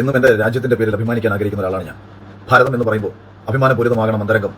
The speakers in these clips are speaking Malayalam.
എന്നും എന്റെ രാജ്യത്തിന്റെ പേരിൽ അഭിമാനിക്കാൻ ആഗ്രഹിക്കുന്ന ഒരാളാണ് ഞാൻ. ഭാരതം എന്ന് പറയുമ്പോൾ അഭിമാനപൂരിതമാകണം അന്തരംഗം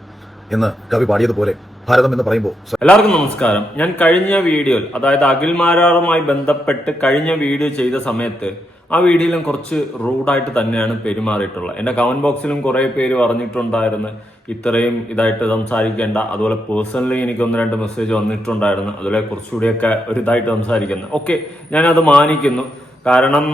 എന്ന് കവി പാടിയതുപോലെ ഭാരതം എന്ന് പറയുമ്പോൾ എല്ലാവർക്കും നമസ്കാരം. ഞാൻ കഴിഞ്ഞ വീഡിയോയിൽ അതായത് അഖിൽമാരാറുമായി ബന്ധപ്പെട്ട് കഴിഞ്ഞ വീഡിയോ ചെയ്ത സമയത്ത് ആ വീഡിയോയിലും കുറച്ച് റൂഡായിട്ട് തന്നെയാണ് പെരുമാറിയിട്ടുള്ളത്. എന്റെ കമന്റ് ബോക്സിലും കുറെ പേര് പറഞ്ഞിട്ടുണ്ടായിരുന്നു ഇത്രയും ഇതായിട്ട് സംസാരിക്കേണ്ട അതുപോലെ പേഴ്സണലി എനിക്ക് ഒന്ന് രണ്ട് മെസ്സേജ് വന്നിട്ടുണ്ടായിരുന്നു അതുപോലെ കുറച്ചുകൂടിയൊക്കെ ഒരു ഇതായിട്ട് സംസാരിക്കുന്നത് ഓക്കെ ഞാനത് മാനിക്കുന്നു. കാരണം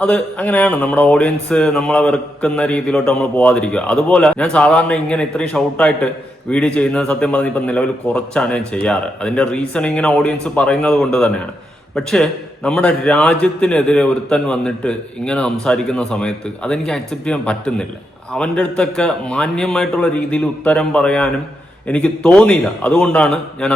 അത് അങ്ങനെയാണ്. നമ്മുടെ ഓഡിയൻസ് നമ്മളെ വെറുക്കുന്ന രീതിയിലോട്ട് നമ്മൾ പോവാതിരിക്കുക. അതുപോലെ ഞാൻ സാധാരണ ഇങ്ങനെ ഇത്രയും ഷൗട്ടായിട്ട് വീഡിയോ ചെയ്യുന്നത് സത്യം പറഞ്ഞ ഇപ്പം നിലവിൽ കുറച്ചാണ് ഞാൻ ചെയ്യാറ്. അതിന്റെ റീസൺ ഇങ്ങനെ ഓഡിയൻസ് പറയുന്നത് കൊണ്ട് തന്നെയാണ്. പക്ഷേ നമ്മുടെ രാജ്യത്തിനെതിരെ ഒരുത്തൻ വന്നിട്ട് ഇങ്ങനെ സംസാരിക്കുന്ന സമയത്ത് അതെനിക്ക് അക്സെപ്റ്റ് ചെയ്യാൻ പറ്റുന്നില്ല. അവന്റെ അടുത്തൊക്കെ മാന്യമായിട്ടുള്ള രീതിയിൽ ഉത്തരം പറയാനും എനിക്ക് തോന്നിയില്ല. അതുകൊണ്ടാണ് ഞാൻ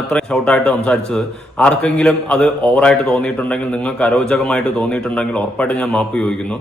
അത്രയും ഷൗട്ടായിട്ട് സംസാരിച്ചത്. ആർക്കെങ്കിലും അത് ഓവറായിട്ട് തോന്നിയിട്ടുണ്ടെങ്കിൽ നിങ്ങൾക്ക് അരോചകമായിട്ട് തോന്നിയിട്ടുണ്ടെങ്കിൽ ഉറപ്പായിട്ട് ഞാൻ മാപ്പ് ചോദിക്കുന്നു.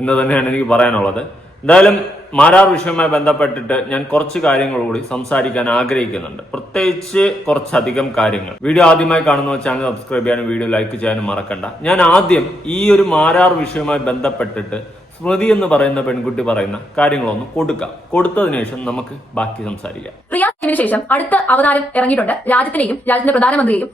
എന്ന് തന്നെയാണ് എനിക്ക് പറയാനുള്ളത്. എന്തായാലും മാരാർ വിഷയവുമായി ബന്ധപ്പെട്ടിട്ട് ഞാൻ കുറച്ച് കാര്യങ്ങൾ കൂടി സംസാരിക്കാൻ ആഗ്രഹിക്കുന്നുണ്ട്. പ്രത്യേകിച്ച് കുറച്ചധികം കാര്യങ്ങൾ. വീഡിയോ ആദ്യമായി കാണുന്ന ചാനൽ സബ്സ്ക്രൈബ് ചെയ്യാനും വീഡിയോ ലൈക്ക് ചെയ്യാനും മറക്കണ്ട. ഞാൻ ആദ്യം ഈ ഒരു മാരാർ വിഷയവുമായി ബന്ധപ്പെട്ടിട്ട് സ്മൃതി എന്ന് പറയുന്ന പെൺകുട്ടി പറയുന്ന കാര്യങ്ങളൊന്ന് കൊടുക്കാം. കൊടുത്തതിനു ശേഷം നമുക്ക് ബാക്കി സംസാരിക്കാം. റിയാദിന് ശേഷം അടുത്ത അവതാരം ഇറങ്ങിയിട്ടുണ്ട്. രാജ്യത്തിനെയും രാജ്യത്തിന്റെ പ്രധാനമന്ത്രിയെയും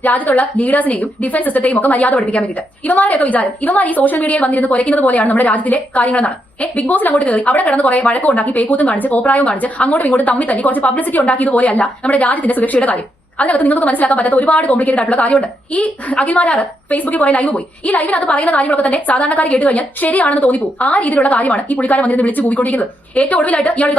രാജ്യത്തുള്ള ലീഡേഴ്സിനെയും ഡിഫൻസ് സിസ്റ്റത്തെയും ഒക്കെ മര്യാദ പഠിപ്പിക്കാൻ വേണ്ടിയിട്ട്. ഇവന്മാരുടെയൊക്കെ വിചാരം ഇവന്മാർ ഈ സോഷ്യൽ മീഡിയയിൽ വന്നിരുന്ന് കുറയ്ക്കുന്നത് പോലെയാണ് നമ്മുടെ രാജ്യത്തിലെ കാര്യങ്ങളെന്നാണ്. ഏഹ് ബിഗ് ബോസിൽ അങ്ങോട്ട് കയറി അവിടെ കിടന്ന് കുറെ വഴക്കം ഉണ്ടാക്കി പേക്കൂത്തും കാണിച്ച് കോപ്രായവും കാണിച്ച് അങ്ങോട്ടും ഇങ്ങോട്ടും തമ്മിൽ തല്ലി കുറച്ച് പബ്ലിസിറ്റി ഉണ്ടാക്കിയത് പോലെയല്ല നമ്മുടെ രാജ്യത്തിന്റെ സുരക്ഷയുടെ കാര്യം. അതിനകത്ത് നിങ്ങൾക്ക് മനസ്സിലാക്കാൻ പറ്റാത്ത ഒരുപാട് കോംപ്ലിക്കേറ്റഡ് ആയിട്ടുള്ള കാര്യമുണ്ട്. ഈ അഖിൽമാരാർ ഫേസ്ബുക്കിൽ കുറെ ലൈവ് പോയി. ഈ ലൈവിനകത്ത് പറയുന്ന കാര്യങ്ങളൊക്കെ തന്നെ സാധാരണക്കാർ കേട്ട് കഴിഞ്ഞാൽ ശരിയാണെന്ന് തോന്നിപ്പോ ആ രീതിയിലുള്ള കാര്യമാണ് ഈ പുള്ളിക്കാരൻ വന്നിരുന്ന് വിളിച്ച് കൂവിക്കൊണ്ടിരിക്കുന്നത്. ഏറ്റവും ഒടുവിലായിട്ട് ഇയാൾ ഒരു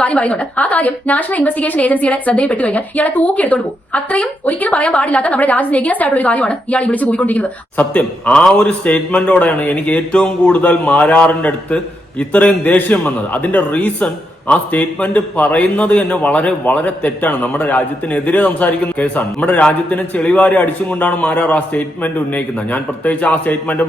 കാര്യം പറയുന്നുണ്ട്. ആ കാര്യം നാഷണൽ ഇൻവെസ്റ്റിഗേഷൻ ഏജൻസിയുടെ ശ്രദ്ധയിൽപ്പെട്ട് കഴിഞ്ഞാൽ ഇയാളെ തൂക്കി എടുത്തോണ്ട് പോകും. അത്രയും ഒരിക്കലും പറയാൻ പാടില്ലാത്ത നമ്മുടെ രാജ്യത്തിന് ആയിട്ടുള്ള ഒരു കാര്യമാണ് ഇയാൾ വിളിച്ച് കൂവിക്കൊണ്ടിരിക്കുന്നത്. സത്യം. ആ ഒരു സ്റ്റേറ്റ്മെന്റോടെയാണ് എനിക്ക് ഏറ്റവും കൂടുതൽ മാരാറിന്റെ അടുത്ത് ഇത്രയും ദേഷ്യം വന്നത്. അതിന്റെ റീസൺ ആ സ്റ്റേറ്റ്മെന്റ് പറയുന്നത് തന്നെ വളരെ വളരെ തെറ്റാണ്. നമ്മുടെ രാജ്യത്തിനെതിരെ സംസാരിക്കുന്ന കേസാണ്. നമ്മുടെ രാജ്യത്തിന് ചെളിവാരി അടിച്ചുകൊണ്ടാണ് മാരാർ ആ സ്റ്റേറ്റ്മെന്റ് ഉന്നയിക്കുന്നത്. ഞാൻ പ്രത്യേകിച്ച് ആ സ്റ്റേറ്റ്മെന്റ്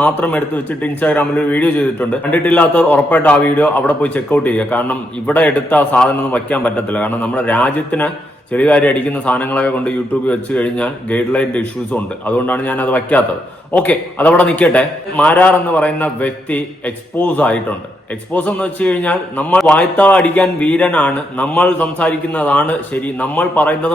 മാത്രം എടുത്ത് വെച്ചിട്ട് ഇൻസ്റ്റാഗ്രാമിൽ ഒരു വീഡിയോ ചെയ്തിട്ടുണ്ട്. കണ്ടിട്ടില്ലാത്തവർ ഉറപ്പായിട്ട് ആ വീഡിയോ അവിടെ പോയി ചെക്ക്ഔട്ട് ചെയ്യുക. കാരണം ഇവിടെ എടുത്ത ആ സാധനം ഒന്നും വയ്ക്കാൻ പറ്റത്തില്ല. കാരണം നമ്മുടെ രാജ്യത്തിന് ചെളിവാരി അടിക്കുന്ന സാധനങ്ങളൊക്കെ കൊണ്ട് യൂട്യൂബിൽ വെച്ച് കഴിഞ്ഞാൽ ഗൈഡ് ലൈനിന്റെ ഇഷ്യൂസും ഉണ്ട്. അതുകൊണ്ടാണ് ഞാൻ അത് വയ്ക്കാത്തത്. ഓക്കെ അതവിടെ നിൽക്കട്ടെ. മാരാർ എന്ന് പറയുന്ന വ്യക്തി എക്സ്പോസ് ആയിട്ടുണ്ട്. എക്സ്പോസ് എന്ന് വെച്ച് കഴിഞ്ഞാൽ നമ്മൾ വായ്ത്താൾ അടിക്കാൻ വീരനാണ് നമ്മൾ സംസാരിക്കുന്നതാണ് ശരി നമ്മൾ പറയുന്നത്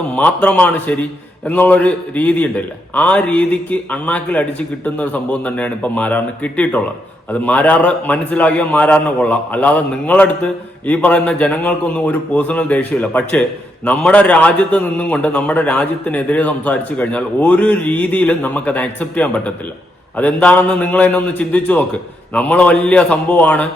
മാത്രമാണ് ശരി എന്നുള്ളൊരു രീതി ഉണ്ടല്ലേ? ആ രീതിക്ക് അണ്ണാക്കിൽ അടിച്ച് കിട്ടുന്ന ഒരു സംഭവം തന്നെയാണ് ഇപ്പൊ മാരാറിന് കിട്ടിയിട്ടുള്ളത്. അത് മാരാറ് മനസ്സിലാക്കിയ മാരാറിന് കൊള്ളാം. അല്ലാതെ നിങ്ങളടുത്ത് ഈ പറയുന്ന ജനങ്ങൾക്കൊന്നും ഒരു പേഴ്സണൽ ദേഷ്യമില്ല. പക്ഷേ നമ്മുടെ രാജ്യത്ത് നിന്നും കൊണ്ട് നമ്മുടെ രാജ്യത്തിനെതിരെ സംസാരിച്ചു കഴിഞ്ഞാൽ ഒരു രീതിയിലും നമുക്കത് അക്സെപ്റ്റ് ചെയ്യാൻ പറ്റത്തില്ല. അതെന്താണെന്ന് നിങ്ങൾ തന്നെ ഒന്ന് ചിന്തിച്ചു നോക്ക്. നമ്മൾ വലിയ സംഭവമാണ്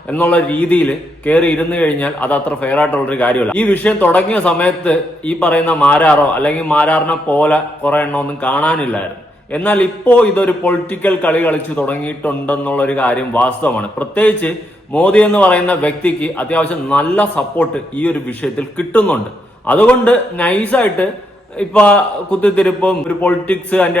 എന്നുള്ള രീതിയിൽ കയറി ഇരുന്നു കഴിഞ്ഞാൽ അത് അത്ര ഫെയർ ആയിട്ടുള്ളൊരു കാര്യമല്ല. ഈ വിഷയം തുടങ്ങിയ സമയത്ത് ഈ പറയുന്ന മാരാറോ അല്ലെങ്കിൽ മാരാറിനെ പോലെ കുറെ എണ്ണമൊന്നും കാണാനില്ലായിരുന്നു. എന്നാൽ ഇപ്പോ ഇതൊരു പൊളിറ്റിക്കൽ കളി കളിച്ചു തുടങ്ങിയിട്ടുണ്ടെന്നുള്ള ഒരു കാര്യം വാസ്തവമാണ്. പ്രത്യേകിച്ച് മോദി എന്ന് പറയുന്ന വ്യക്തിക്ക് അത്യാവശ്യം നല്ല സപ്പോർട്ട് ഈ ഒരു വിഷയത്തിൽ കിട്ടുന്നുണ്ട്. അതുകൊണ്ട് നൈസായിട്ട് ഇപ്പൊ കുത്തിത്തിരിപ്പും ഒരു പൊളിറ്റിക്സ് അതിന്റെ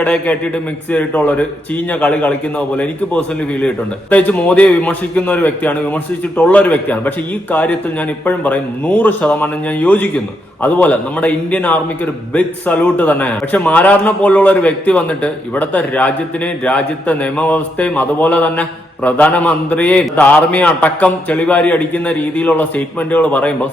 ഇടയിൽ കയറ്റിയിട്ട് മിക്സ് ചെയ്തിട്ടുള്ള ഒരു ചീഞ്ഞ കളി കളിക്കുന്ന പോലെ എനിക്ക് പേഴ്സണലി ഫീൽ ചെയ്തിട്ടുണ്ട്. പ്രത്യേകിച്ച് മോദിയെ വിമർശിക്കുന്ന ഒരു വ്യക്തിയാണ് വിമർശിച്ചിട്ടുള്ള ഒരു വ്യക്തിയാണ്. പക്ഷെ ഈ കാര്യത്തിൽ ഞാൻ ഇപ്പോഴും പറയും നൂറ് ശതമാനം ഞാൻ യോജിക്കുന്നു. അതുപോലെ നമ്മുടെ ഇന്ത്യൻ ആർമിക്ക് ഒരു ബിഗ് സല്യൂട്ട് തന്നെയാണ്. പക്ഷെ മാരാറിനെ പോലുള്ള ഒരു വ്യക്തി വന്നിട്ട് ഇവിടുത്തെ രാജ്യത്തിനെയും രാജ്യത്തെ നിയമവ്യവസ്ഥയും അതുപോലെ തന്നെ പ്രധാനമന്ത്രിയെയും ആർമിയെ അടക്കം ചെളിവാരി അടിക്കുന്ന രീതിയിലുള്ള സ്റ്റേറ്റ്മെന്റുകൾ പറയുമ്പോൾ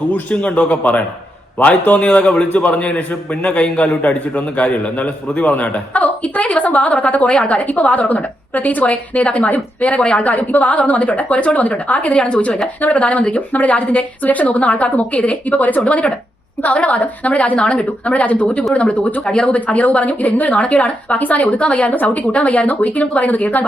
സൂക്ഷ്യം കണ്ടൊക്കെ പറയണം. വായി തോന്നിയതൊക്കെ വിളിച്ചു പറഞ്ഞതിന് ശേഷം പിന്നെ കൈയും കാലിട്ട് അടിച്ചിട്ടൊന്നും കാര്യമില്ല. എന്തായാലും സ്മൃതി പറഞ്ഞാട്ടെ. അപ്പോ ഇത്രയും ദിവസം വാ തുറക്കാത്ത കുറെ ആൾക്കാർ ഇപ്പൊ വാ തുറക്കുന്നുണ്ട്. പ്രത്യേകിച്ച് കുറെ നേതാക്കന്മാരും വേറെ കുറെ ആൾക്കാരും ഇപ്പൊ വാ തുറന്ന് വന്നിട്ടുണ്ട് കുരച്ചോണ്ട് വന്നിട്ടുണ്ട്. ആർക്കെതിരെയാണ് ചോദിച്ചു കഴിഞ്ഞാൽ നമ്മുടെ പ്രധാനമന്ത്രിക്കും നമ്മുടെ രാജ്യത്തിന്റെ സുരക്ഷ നോക്കുന്ന ആൾക്കാർക്കും ഒക്കെ എതിരെ ഇപ്പൊ കുരച്ചോണ്ട് വന്നിട്ടുണ്ട്. ഇപ്പൊ അവരുടെ വാദം നമ്മുടെ രാജ്യം നാണം കിട്ടു നമ്മുടെ രാജ്യം തോറ്റു പോലും നമ്മൾ തോറ്റു അടിയറവ് അടിയറവ് പറഞ്ഞു. ഇത് എന്തൊരു നാണക്കേടാണ്. പാകിസ്ഥാനെ ഒതുക്കാൻ വയ്യായിരുന്നു ചവിട്ടി കൂട്ടാൻ വയ്യായിരുന്നു ഒരിക്കലും പറയുന്നത് കേൾക്കാൻ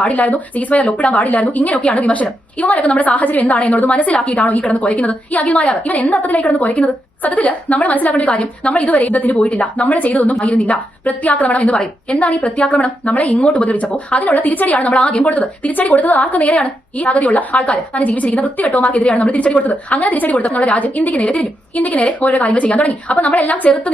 പാടില്ലായിരുന്നു സീസ് ഫയർ ഒപ്പിടാൻ പാടില്ലായിരുന്നു ഇങ്ങനെയൊക്കെയാണ് വിമർശനം. ഇവന്മാരൊക്കെ നമ്മുടെ സാഹചര്യം എന്താണ് എന്നുള്ളത് മനസ്സിലാക്കിയിട്ടാണോ ഈ കിടന്ന് കുറയ്ക്കുന്നത് ഈ അഖിൽമാരാർ ഇവൻ എന്ത് കിടന്ന് കുറയ്ക്കുന്നത് സത്യത്തിൽ നമ്മൾ മനസ്സിലാക്കേണ്ട കാര്യം നമ്മൾ ഇതുവരെ യുദ്ധത്തിന് പോയിട്ടില്ല നമ്മൾ ചെയ്തതൊന്നും ആയിരുന്നില്ല. പ്രത്യാക്രമണം എന്ന് പറയും. എന്താണ് ഈ പ്രത്യാക്രമണം? നമ്മളെ ഇങ്ങോട്ട് ഉപദ്രവിച്ചപ്പോൾ അതിനുള്ള തിരിച്ചടിയാണ് നമ്മൾ ആദ്യം കൊടുത്തത്. തിരിച്ചടി കൊടുത്തത് ആർക്ക് നേരെയാണ്? ഈ ആഗതിയുള്ള ആൾക്കാർ തന്നെ ജീവിച്ചിരിക്കുന്ന വൃത്തികെട്ടോമാർക്കെതിരെയാണ് നമ്മൾ തിരിച്ചടി കൊടുത്തത്. അങ്ങനെ തിരിച്ചടി കൊടുത്തപ്പോൾ നമ്മുടെ രാജ്യം ഇന്ത്യയ്ക്ക് നേരെ തിരിഞ്ഞു. ഇന്ത്യയ്ക്ക് നേരെ ഓരോ കാര്യങ്ങൾ ചെയ്യാൻ തുടങ്ങി. അപ്പൊ നമ്മളെല്ലാം ചെറുത്ത്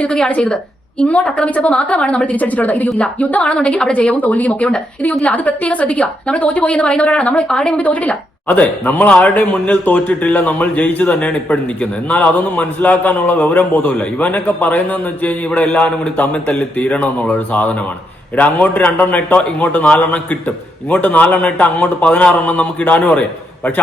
നിൽക്കുകയാണ് ചെയ്തത്. ഇങ്ങോട്ട് ആക്രമിച്ചപ്പോൾ മാത്രമാണ് നമ്മൾ തിരിച്ചടിച്ചിട്ടുള്ളത്. ഇത് യുദ്ധ യുദ്ധമാണെന്നുണ്ടെങ്കിൽ അവിടെ ജയവും തോൽവിയും ഒക്കെ ഉണ്ട്. ഇത് യുദ്ധമില്ല അത് പ്രത്യേകം ശ്രദ്ധിക്കുക. നമ്മൾ തോറ്റുപോയി എന്ന് പറയുന്നവരാണ്. നമ്മൾ ആരുടെ മുമ്പ് തോറ്റിട്ടില്ല. അതെ നമ്മൾ ആരുടെയും മുന്നിൽ തോറ്റിട്ടില്ല നമ്മൾ ജയിച്ചു തന്നെയാണ് ഇപ്പോഴും നിൽക്കുന്നത്. എന്നാൽ അതൊന്നും മനസ്സിലാക്കാനുള്ള വിവരം ബോധമില്ല ഇവനൊക്കെ പറയുന്നതെന്ന് വെച്ച് കഴിഞ്ഞാൽ ഇവിടെ എല്ലാവരും കൂടി തമ്മിൽ തല്ലി തീരണം എന്നുള്ള ഒരു സാധനമാണ്. ഇവിടെ അങ്ങോട്ട് രണ്ടെണ്ണം ഇട്ടോ ഇങ്ങോട്ട് നാലെണ്ണം കിട്ടും. ഇങ്ങോട്ട് നാലെണ്ണം ഇട്ടോ അങ്ങോട്ട് പതിനാറെണ്ണം നമുക്ക് ഇടാനും അറിയാം. പക്ഷെ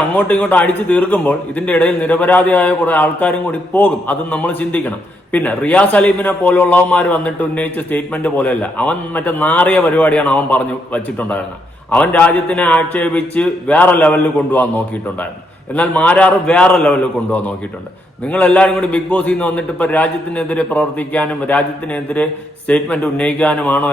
അങ്ങോട്ടും ഇങ്ങോട്ടും അടിച്ചു തീർക്കുമ്പോൾ ഇതിന്റെ ഇടയിൽ നിരപരാധിയായ കുറെ ആൾക്കാരും കൂടി പോകും. അതും നമ്മൾ ചിന്തിക്കണം. പിന്നെ റിയാസ് അലീമിനെ പോലുള്ളവന്മാർ വന്നിട്ട് ഉന്നയിച്ച സ്റ്റേറ്റ്മെന്റ് പോലെയല്ല. അവൻ മറ്റേ നാറിയ പരിപാടിയാണ് അവൻ പറഞ്ഞു വച്ചിട്ടുണ്ടായിരുന്നത്. അവൻ രാജ്യത്തിനെ ആക്ഷേപിച്ച് വേറെ ലെവലിൽ കൊണ്ടുപോകാൻ നോക്കിയിട്ടുണ്ടായിരുന്നു. എന്നാൽ മാരാറ് വേറെ ലെവലിൽ കൊണ്ടുപോകാൻ നോക്കിയിട്ടുണ്ട്. നിങ്ങൾ എല്ലാവരും കൂടി ബിഗ് ബോസിൽ നിന്ന് വന്നിട്ട് ഇപ്പൊ രാജ്യത്തിനെതിരെ പ്രവർത്തിക്കാനും രാജ്യത്തിനെതിരെ സ്റ്റേറ്റ്മെന്റ് ഉന്നയിക്കാനുമാണോ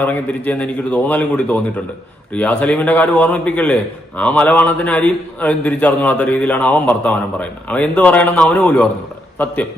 ഇറങ്ങി തിരിച്ചതെന്ന് എനിക്കൊരു തോന്നലും കൂടി തോന്നിയിട്ടുണ്ട്. റിയാസ് സലീമിന്റെ കാര്യം ഓർമ്മിപ്പിക്കല്ലേ? ആ മലവാണത്തിന് അരിയും തിരിച്ചറിഞ്ഞാത്ത രീതിയിലാണ് അവൻ വർത്തമാനം പറയുന്നത്. അവൻ എന്ത് പറയണമെന്ന് അവന് പോലും അറിഞ്ഞൂടെ സത്യം.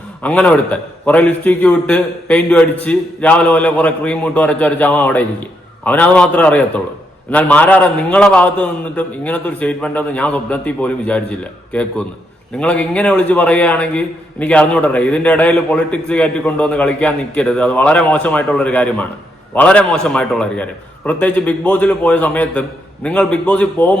അങ്ങനെ ഒരുത്തൻ. കുറെ ലിപ്സ്റ്റിക്ക് വിട്ട് പെയിന്റും അടിച്ച് രാവിലെ പോലെ കുറെ ക്രീം ഇട്ട് വരച്ച് അവൻ അവിടെ ഇരിക്കും. അവനത് മാത്രമേ അറിയത്തുള്ളൂ. എന്നാൽ മാരാറ നിങ്ങളെ ഭാഗത്ത് നിന്നിട്ടും ഇങ്ങനത്തെ ഒരു സ്റ്റേറ്റ്മെന്റ് ഒന്നും ഞാൻ സ്വപ്നത്തിൽ പോലും വിചാരിച്ചില്ല. കേൾക്കുമെന്ന്. നിങ്ങളൊക്കെ ഇങ്ങനെ വിളിച്ച് പറയുകയാണെങ്കിൽ എനിക്ക് അറിഞ്ഞുകൂടട്ടെ ഇതിന്റെ ഇടയിൽ പൊളിറ്റിക്സ് കയറ്റിക്കൊണ്ടുവന്ന് കളിക്കാൻ നിൽക്കരുത് അത് വളരെ മോശമായിട്ടുള്ള ഒരു കാര്യമാണ്. വളരെ മോശമായിട്ടുള്ള ഒരു കാര്യം. പ്രത്യേകിച്ച് ബിഗ് ബോസിൽ പോയ സമയത്തും നിങ്ങൾ ബിഗ് ബോസിൽ പോകും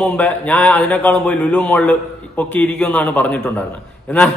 മുമ്പേ ഞാൻ അതിനേക്കാളും പോയി ലുലു മോളിൽ പൊക്കിയിരിക്കുമെന്നാണ് പറഞ്ഞിട്ടുണ്ടായിരുന്നത്. എന്നാൽ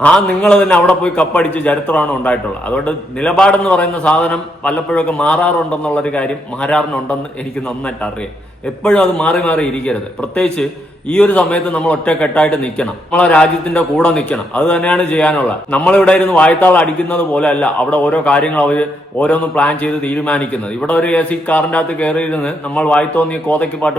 ആ- നിങ്ങൾ തന്നെ അവിടെ പോയി കപ്പടിച്ച് ചരിത്രമാണ് ഉണ്ടായിട്ടുള്ളത്. അതുകൊണ്ട് നിലപാടെന്ന് പറയുന്ന സാധനം വല്ലപ്പോഴൊക്കെ മാറാറുണ്ടെന്നുള്ളൊരു കാര്യം മാറാറിനുണ്ടെന്ന് എനിക്ക് നന്നായിട്ട് അറിയാം. എപ്പോഴും അത് മാറി മാറി ഇരിക്കരുത്. പ്രത്യേകിച്ച് ഈ ഒരു സമയത്ത് നമ്മൾ ഒറ്റക്കെട്ടായിട്ട് നിൽക്കണം നമ്മളെ രാജ്യത്തിന്റെ കൂടെ നിൽക്കണം അത് തന്നെയാണ് ചെയ്യാനുള്ളത് നമ്മളിവിടെ ഇരുന്ന് വായത്താൾ അടിക്കുന്നത് പോലെ അല്ല. അവിടെ ഓരോ കാര്യങ്ങൾ അവർ ഓരോന്ന് പ്ലാൻ ചെയ്ത് തീരുമാനിക്കുന്നത്. ഇവിടെ ഒരു എ സി കാറിന്റെ അകത്ത് കയറിയിരുന്ന് നമ്മൾ വായത്തോന്നി കോതയ്ക്ക് പാട്ട്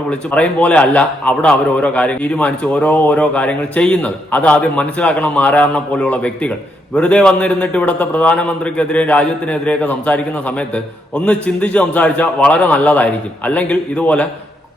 വിളിച്ച് പറയും പോലെ അല്ല. അവിടെ അവർ ഓരോ കാര്യം തീരുമാനിച്ച് ഓരോ ഓരോ കാര്യങ്ങൾ ചെയ്യുന്നത്. അത് ആദ്യം മനസ്സിലാക്കണം മാരാറിനെ പോലെയുള്ള വ്യക്തികൾ. വെറുതെ വന്നിരുന്നിട്ട് ഇവിടുത്തെ പ്രധാനമന്ത്രിക്കെതിരെ രാജ്യത്തിനെതിരെയൊക്കെ സംസാരിക്കുന്ന സമയത്ത് ഒന്ന് ചിന്തിച്ച് സംസാരിച്ചാൽ വളരെ നല്ലതായിരിക്കും. അല്ലെങ്കിൽ ഇതുപോലെ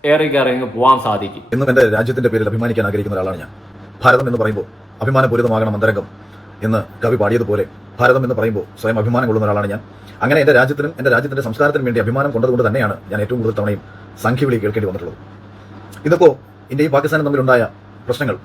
ഏറി കയറി സാധിക്കും. എന്റെ രാജ്യത്തിന്റെ പേരിൽ അഭിമാനിക്കാൻ ആഗ്രഹിക്കുന്ന ഒരാളാണ് ഞാൻ. ഭാരതം എന്ന് പറയുമ്പോൾ അഭിമാനപൂരിതമാകണം അന്തരംഗം എന്ന് കവി പാടിയതുപോലെ ഭാരതം എന്ന് പറയുമ്പോൾ സ്വയം അഭിമാനം കൊള്ളുന്ന ഒരാളാണ് ഞാൻ. അങ്ങനെ എന്റെ രാജ്യത്തിനും എന്റെ രാജ്യത്തിന്റെ സംസ്കാരത്തിനും വേണ്ടി അഭിമാനം കൊണ്ടതുകൊണ്ട് തന്നെയാണ് ഞാൻ ഏറ്റവും കൂടുതൽ തവണയും സംഖ്യവിളി കേൾക്കേണ്ടി വന്നിട്ടുള്ളത്. ഇതിപ്പോ ഇന്ത്യയും പാകിസ്ഥാനും തമ്മിലുണ്ടായ പ്രശ്നങ്ങൾ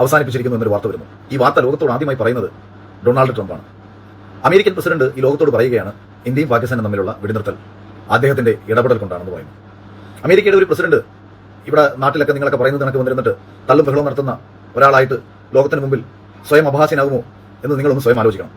അവസാനിപ്പിച്ചിരിക്കുന്നു എന്നൊരു വാർത്ത വരുന്നു. ഈ വാർത്ത ലോകത്തോട് ആദ്യമായി പറയുന്നത് ഡൊണാൾഡ് ട്രംപാണ്. അമേരിക്കൻ പ്രസിഡന്റ് ഈ ലോകത്തോട് പറയുകയാണ് ഇന്ത്യയും പാകിസ്ഥാനും തമ്മിലുള്ള വെടിനിർത്തൽ അദ്ദേഹത്തിന്റെ ഇടപെടൽ കൊണ്ടാണെന്ന് പറയുന്നു. അമേരിക്കയുടെ ഒരു പ്രസിഡന്റ് ഇവിടെ നാട്ടിലൊക്കെ നിങ്ങളൊക്കെ പറയുന്നത് കണക്ക് വന്നിരുന്നിട്ട് തള്ളും ബഹളവും നടത്തുന്ന ഒരാളായിട്ട് ലോകത്തിന് മുമ്പിൽ സ്വയം അപഹാസ്യനാകുമോ എന്ന് നിങ്ങളൊന്ന് സ്വയം ആലോചിക്കണം.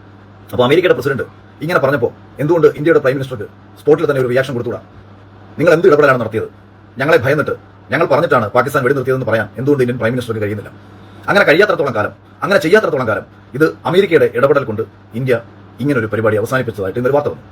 അപ്പോൾ അമേരിക്കയുടെ പ്രസിഡന്റ് ഇങ്ങനെ പറഞ്ഞപ്പോൾ എന്തുകൊണ്ട് ഇന്ത്യയുടെ പ്രൈം മിനിസ്റ്റർക്ക് സ്പോട്ടിൽ തന്നെ ഒരു റിയാക്ഷൻ കൊടുത്തുകൂടാ? നിങ്ങൾ എന്ത് ഇടപെടലാണ് നടത്തിയത്? ഞങ്ങളെ ഭയന്നിട്ട് ഞങ്ങൾ പറഞ്ഞിട്ടാണ് പാകിസ്ഥാൻ വെടി നിർത്തിയതെന്ന് പറയാൻ എന്തുകൊണ്ട് ഇന്ത്യൻ പ്രൈം മിനിസ്റ്റർക്ക് കഴിയുന്നില്ല? അങ്ങനെ കഴിയാത്തടത്തോളം കാലം അങ്ങനെ ചെയ്യാത്തടത്തോളം കാലം ഇത് അമേരിക്കയുടെ ഇടപെടൽ കൊണ്ട് ഇന്ത്യ ഇങ്ങനെ ഒരു പരിപാടി അവസാനിപ്പിച്ചതായിട്ട് ഇന്നൊരു വാർത്ത വന്നു.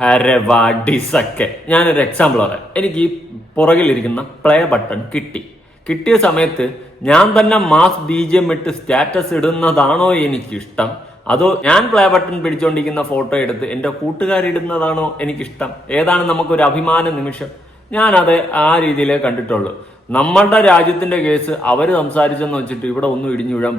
അരെ വാഡിസൊക്കെ ഞാനൊരു എക്സാമ്പിൾ പറയാം. എനിക്ക് ഈ പുറകിലിരിക്കുന്ന പ്ലേ ബട്ടൺ കിട്ടി. കിട്ടിയ സമയത്ത് ഞാൻ തന്നെ മാസ് ബി ജി എം ഇട്ട് സ്റ്റാറ്റസ് ഇടുന്നതാണോ എനിക്കിഷ്ടം? അതോ ഞാൻ പ്ലേ ബട്ടൺ പിടിച്ചുകൊണ്ടിരിക്കുന്ന ഫോട്ടോ എടുത്ത് എന്റെ കൂട്ടുകാരിടുന്നതാണോ എനിക്കിഷ്ടം? ഏതാണ് നമുക്കൊരു അഭിമാന നിമിഷം? ഞാൻ അത് ആ രീതിയിലേ കണ്ടിട്ടുള്ളൂ. നമ്മളുടെ രാജ്യത്തിന്റെ കേസ് അവർ സംസാരിച്ചെന്ന് വെച്ചിട്ട് ഇവിടെ ഒന്നും ഇടിഞ്ഞു വീഴാൻ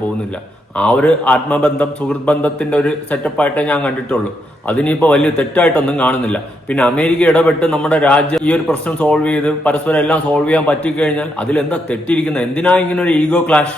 പോകുന്നില്ല. ആ ഒരു ആത്മബന്ധം സുഹൃത്ത് ബന്ധത്തിന്റെ ഒരു സെറ്റപ്പായിട്ടേ ഞാൻ കണ്ടിട്ടുള്ളൂ. അതിനിപ്പോ വലിയ തെറ്റായിട്ടൊന്നും കാണുന്നില്ല. പിന്നെ അമേരിക്ക ഇടപെട്ട് നമ്മുടെ രാജ്യം ഈ ഒരു പ്രശ്നം സോൾവ് ചെയ്ത് പരസ്പരം എല്ലാം സോൾവ് ചെയ്യാൻ പറ്റിക്കഴിഞ്ഞാൽ അതിലെന്താ തെറ്റിയിരിക്കുന്നത് എന്തിനാ ഇങ്ങനെ ഒരു ഈഗോ ക്ലാഷ്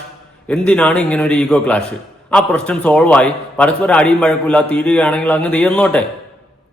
എന്തിനാണ് ഇങ്ങനെ ഒരു ഈഗോ ക്ലാഷ് ആ പ്രശ്നം സോൾവ് ആയി പരസ്പരം അടിയും വഴക്കില്ല തീരുകയാണെങ്കിൽ അങ്ങ് തീർന്നോട്ടെ.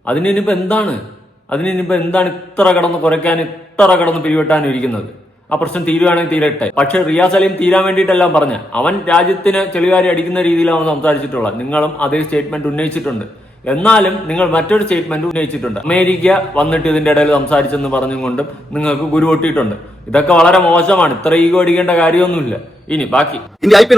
അതിനിപ്പോ എന്താണ്? അതിനിപ്പോ എന്താണ് ഇത്ര കടന്ന് കുറയ്ക്കാൻ ഇത്ര കടന്ന് പിരിവെട്ടാനും ഇരിക്കുന്നത്? ആ പ്രശ്നം തീരുവാണെങ്കിൽ തീരട്ടെ പക്ഷെ റിയാസ് അലീം തീരാൻ വേണ്ടിയിട്ടല്ല പറഞ്ഞ. അവൻ രാജ്യത്തിന് ചെളിവാരി അടിക്കുന്ന രീതിയിലാണ് സംസാരിച്ചിട്ടുള്ളത്. നിങ്ങളും അതേ സ്റ്റേറ്റ്മെന്റ് ഉന്നയിച്ചിട്ടുണ്ട്. എന്നാലും നിങ്ങൾ മറ്റൊരു സ്റ്റേറ്റ്മെന്റ് ഉന്നയിച്ചിട്ടുണ്ട്. അമേരിക്ക വന്നിട്ട് ഇതിന്റെ ഇടയിൽ സംസാരിച്ചെന്ന് പറഞ്ഞുകൊണ്ടും നിങ്ങൾക്ക് ഗുരുവൊട്ടിയിട്ടുണ്ട് ഇതൊക്കെ വളരെ മോശമാണ്. ഇത്ര ഈഗോ അടിക്കേണ്ട കാര്യമൊന്നുമില്ല. ഇനി ബാക്കി. ഇന്ത്യ ഐ പി എൽ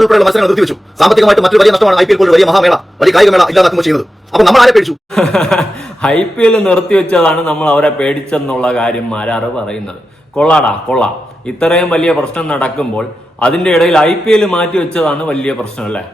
ഉൾപ്പെടെയുള്ള മത്സരങ്ങൾ നിർത്തിവെച്ചു. സാമ്പത്തികമായിട്ട് മറ്റൊരു വലിയ നഷ്ടമാണ് ഐ പി എൽ പോലുള്ള വലിയ മഹാമേള. വലിയ കായികമേള ഇല്ലാതാക്കുമ്പോൾ ചെയ്യുന്നത്. അപ്പൊ നമ്മൾ ആരെ പേടിച്ചു? ഐ പി എൽ നിർത്തിവെച്ചതാണ് നമ്മൾ അവരെ പേടിച്ചെന്നുള്ള കാര്യം മാരാറ് പറയുന്നത്. കൊള്ളാടാ കൊള്ളാം. ഇത്രയും വലിയ പ്രശ്നം നടക്കുമ്പോൾ അതിന്റെ ഇടയിൽ ഐ പി എൽ മാറ്റി വെച്ചതാണ് വലിയ പ്രശ്നം അല്ലേ?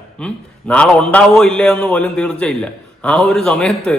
നാളെ ഉണ്ടാവോ ഇല്ലയോ എന്ന് പോലും തീർച്ചയില്ല. ആ ഒരു സമയത്ത്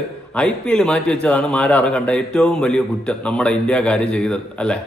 ഐ പി എൽ മാറ്റി വെച്ചതാണ് മാരാറ് കണ്ട ഏറ്റവും വലിയ കുറ്റം നമ്മുടെ ഇന്ത്യക്കാർ ചെയ്തത് അല്ലേ?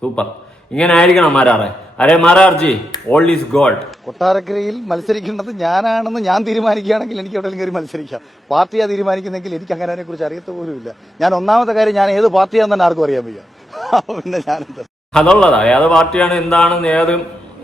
സൂപ്പർ ഇങ്ങനെ ആയിരിക്കണം മാരാറെ. അരെ മാരാർജി ഓൾ ഈസ് ഗോഡ് കൊട്ടാരക്കരയിൽ മത്സരിക്കേണ്ടത് ഞാനാണെന്ന് ഞാൻ തീരുമാനിക്കുകയാണെങ്കിൽ എനിക്ക് എവിടെയെങ്കിലും കയറി മത്സരിക്കാം. പാർട്ടിയാണ് തീരുമാനിക്കുന്നെങ്കിൽ എനിക്ക് അങ്ങനെ അതിനെ കുറിച്ച് അറിയത്ത പോലുമില്ല ഞാൻ ഒന്നാമത്തെ കാര്യം ഞാൻ ഏത് പാർട്ടിയാണെന്ന് തന്നെ ആർക്കും അറിയാൻ വയ്യ. പിന്നെ ഞാനെന്താ? അതുള്ളതാ ഏത് പാർട്ടിയാണ് എന്താണെന്ന് ഏത്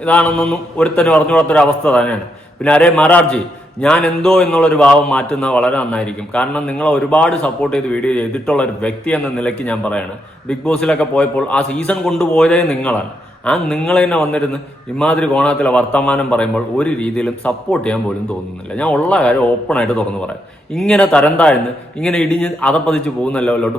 ഇതാണെന്നൊന്നും ഒരുത്തന് പറഞ്ഞു കൊടുത്തൊരു അവസ്ഥ തന്നെയാണ്. പിന്നെ അരേ മറാർജി ഞാൻ എന്തോ എന്നുള്ളൊരു ഭാവം മാറ്റുന്നത് വളരെ നന്നായിരിക്കും. കാരണം നിങ്ങളെ ഒരുപാട് സപ്പോർട്ട് ചെയ്ത് വീഡിയോ ചെയ്തിട്ടുള്ള ഒരു വ്യക്തി എന്ന നിലയ്ക്ക് ഞാൻ പറയാണ്. ബിഗ് ബോസിലൊക്കെ പോയപ്പോൾ ആ സീസൺ കൊണ്ടുപോയതേ നിങ്ങളാണ്. ആ നിങ്ങൾ തന്നെ വന്നിരുന്ന് ഇമാതിരി കോണാത്തിലെ വർത്തമാനം പറയുമ്പോൾ ഒരു രീതിയിലും സപ്പോർട്ട് ചെയ്യാൻ പോലും തോന്നുന്നില്ല. ഞാൻ ഉള്ള കാര്യം ഓപ്പണായിട്ട് തുറന്നു പറയാം. ഇങ്ങനെ തരം താഴ്ന്ന് ഇങ്ങനെ ഇടിഞ്ഞ് അതപ്പതിച്ച് പോകുന്ന ലെവലിലോട്ട്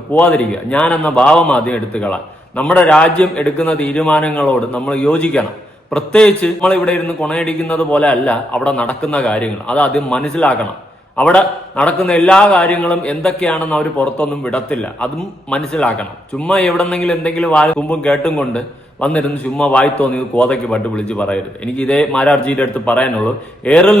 പോവാതിരിക്കുക. ഞാൻ എന്ന ഭാവം ആദ്യം എടുത്തു കളാം. നമ്മുടെ രാജ്യം എടുക്കുന്ന തീരുമാനങ്ങളോട് നമ്മൾ യോജിക്കണം. പ്രത്യേകിച്ച് നമ്മൾ ഇവിടെ ഇരുന്ന് കൊണയടിക്കുന്നത് പോലെ അല്ല അവിടെ നടക്കുന്ന കാര്യങ്ങൾ. അത് ആദ്യം മനസ്സിലാക്കണം. അവിടെ നടക്കുന്ന എല്ലാ കാര്യങ്ങളും എന്തൊക്കെയാണെന്ന് അവർ പുറത്തൊന്നും വിടത്തില്ല. അതും മനസ്സിലാക്കണം. ചുമ്മാ എവിടെന്നെങ്കിലും എന്തെങ്കിലും വാ കുമ്പും കേട്ടും കൊണ്ട് വന്നിരുന്ന് ചുമ്മാ വായി തോന്നിയത് കോതയ്ക്ക് പട്ട് വിളിച്ച് പറയരുത്. എനിക്ക് ഇതേ മാരാർജിയുടെ അടുത്ത് പറയാനുള്ളൂ എയറിൽ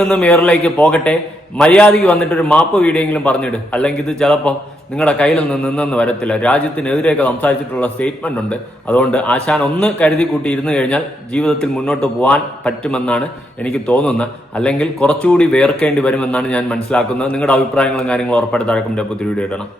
നിന്നും എയറിലേക്ക് പോകട്ടെ മര്യാദയ്ക്ക് വന്നിട്ട് ഒരു മാപ്പ് വീഡിയോയെങ്കിലും പറഞ്ഞിട്. അല്ലെങ്കിൽ ഇത് ചിലപ്പോൾ നിങ്ങളുടെ കയ്യിൽ നിന്ന് നിന്നെന്ന് വരത്തില്ല. രാജ്യത്തിനെതിരെയൊക്കെ സംസാരിച്ചിട്ടുള്ള സ്റ്റേറ്റ്മെന്റ് ഉണ്ട്. അതുകൊണ്ട് ആശാൻ ഒന്ന് കരുതി കൂട്ടി ഇരുന്ന് കഴിഞ്ഞാൽ ജീവിതത്തിൽ മുന്നോട്ട് പോകാൻ പറ്റുമെന്നാണ് എനിക്ക് തോന്നുന്നത്. അല്ലെങ്കിൽ കുറച്ചുകൂടി വേർക്കേണ്ടി വരുമെന്നാണ് ഞാൻ മനസ്സിലാക്കുന്നത്. നിങ്ങളുടെ അഭിപ്രായങ്ങളും കാര്യങ്ങളും ഉറപ്പായിട്ട് താഴെ പുതിയ വീഡിയോ ഇടണം.